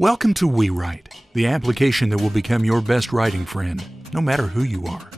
Welcome to OuiWrite, the application that will become your best writing friend, no matter who you are.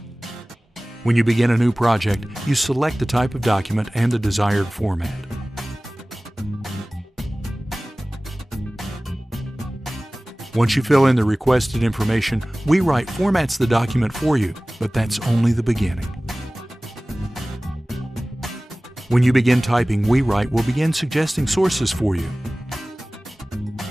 When you begin a new project, you select the type of document and the desired format. Once you fill in the requested information, OuiWrite formats the document for you, but that's only the beginning. When you begin typing, OuiWrite will begin suggesting sources for you.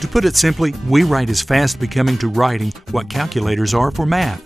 To put it simply, OuiWrite is fast becoming to writing what calculators are for math.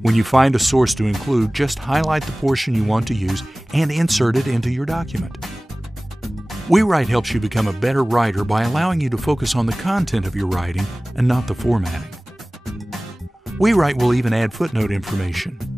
When you find a source to include, just highlight the portion you want to use and insert it into your document. OuiWrite helps you become a better writer by allowing you to focus on the content of your writing and not the formatting. OuiWrite will even add footnote information.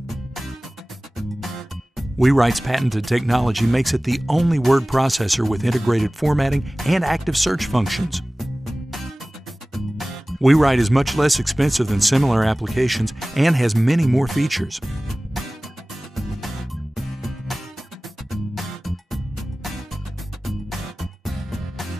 OuiWrite's patented technology makes it the only word processor with integrated formatting and active search functions. OuiWrite is much less expensive than similar applications and has many more features.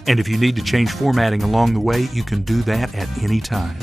And if you need to change formatting along the way, you can do that at any time.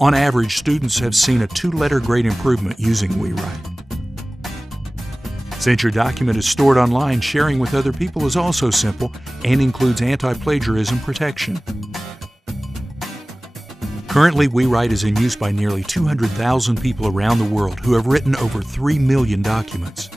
On average, students have seen a two-letter grade improvement using OuiWrite. Since your document is stored online, sharing with other people is also simple and includes anti-plagiarism protection. Currently, OuiWrite is in use by nearly 200,000 people around the world who have written over 3 million documents.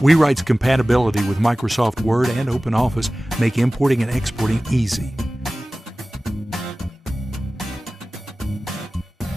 OuiWrite's compatibility with Microsoft Word and OpenOffice make importing and exporting easy.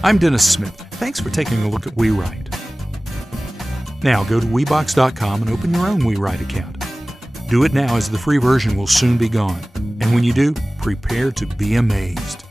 I'm Dennis Smith. Thanks for taking a look at OuiWrite. Now go to Webox.com and open your own OuiWrite account. Do it now as the free version will soon be gone. And when you do, prepare to be amazed.